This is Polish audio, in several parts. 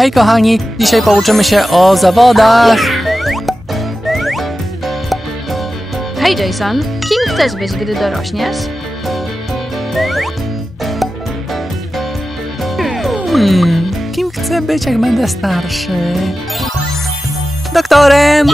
Hej kochani, dzisiaj pouczymy się o zawodach. Hej Jason, kim chcesz być, gdy dorośniesz? Hmm, kim chcę być, jak będę starszy? Doktorem!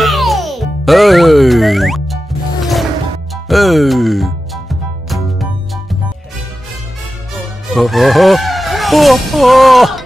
Hej! Hej! Ho, ho, ho. O, o!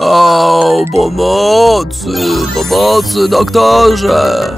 Au, pomocy, pomocy, doktorze!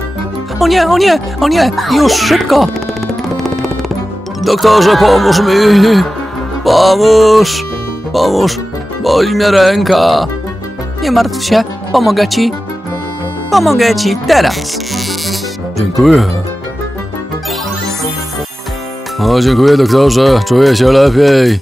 O nie, o nie, o nie, już szybko! Doktorze, pomóż mi! Pomóż! Pomóż! Boli mnie ręka! Nie martw się, pomogę ci. Pomogę ci teraz. Dziękuję. O, dziękuję doktorze, czuję się lepiej.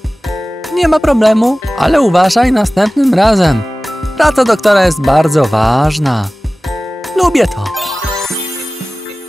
Nie ma problemu, ale uważaj następnym razem. Praca doktora jest bardzo ważna. Lubię to.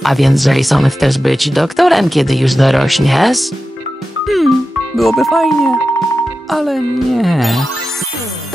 A więc Jason chcesz być doktorem, kiedy już dorośniesz? Byłoby fajnie, ale nie.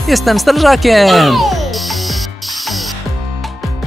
Jestem strażakiem.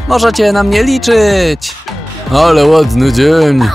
Możecie na mnie liczyć. Ale ładny dzień.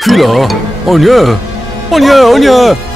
Chwila! O nie! O nie, o nie!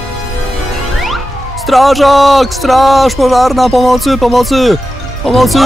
Strażak! Straż pożarna! Pomocy, pomocy! Pomocy!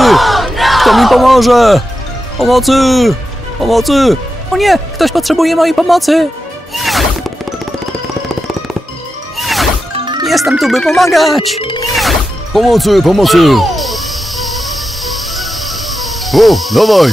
Kto mi pomoże? Pomocy! Pomocy! O nie, ktoś potrzebuje mojej pomocy. Jestem tu, by pomagać. Pomocy, pomocy! O, dawaj!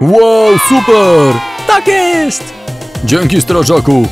Wow, super! Tak jest. Dzięki strażaku!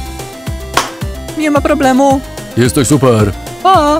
Nie ma problemu. Jesteś super! A,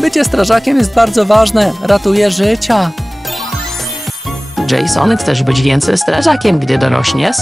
bycie strażakiem jest bardzo ważne. Ratuje życia. Jason chcesz być więcej strażakiem, gdy dorośniesz?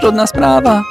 Trudna sprawa.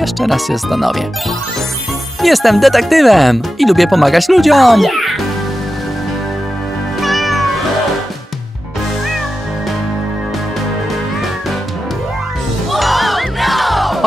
Jeszcze raz się zastanowię. Jestem detektywem i lubię pomagać ludziom.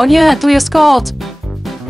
O nie, tu jest kot!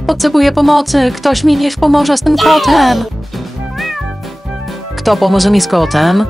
Potrzebuję pomocy, ktoś mi niech pomoże z tym kotem! Kto pomoże mi z kotem?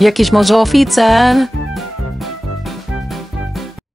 Jakiś może oficer?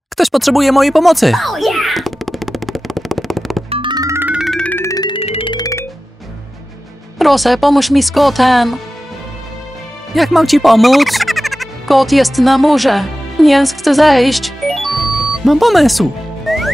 Ktoś potrzebuje mojej pomocy. Proszę, pomóż mi z kotem! Jak mam ci pomóc? Kot jest na murze! Nie chce zejść! Mam pomysł.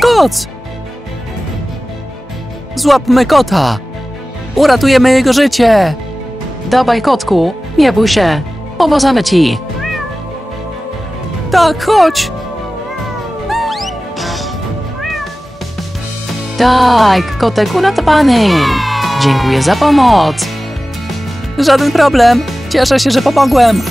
Koc! Złapmy kota. Uratujemy jego życie. Dawaj kotku, nie bój się! Pomożemy ci! Tak, chodź. Tak, kotek uratowany! Dziękuję za pomoc! Żaden problem. Cieszę się, że pomogłem.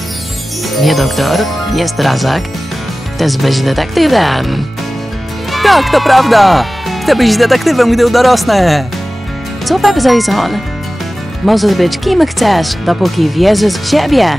Nie doktor, nie strażak. Chcesz być detektywem. Tak, to prawda. Chcę być detektywem, gdy dorosnę. Super, Jason. Możesz być kim chcesz, dopóki wierzysz w siebie.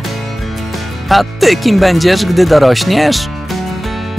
A ty kim będziesz, gdy dorośniesz?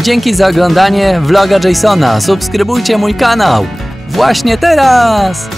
Dzięki za oglądanie vloga Jasona. Subskrybujcie mój kanał. Właśnie teraz.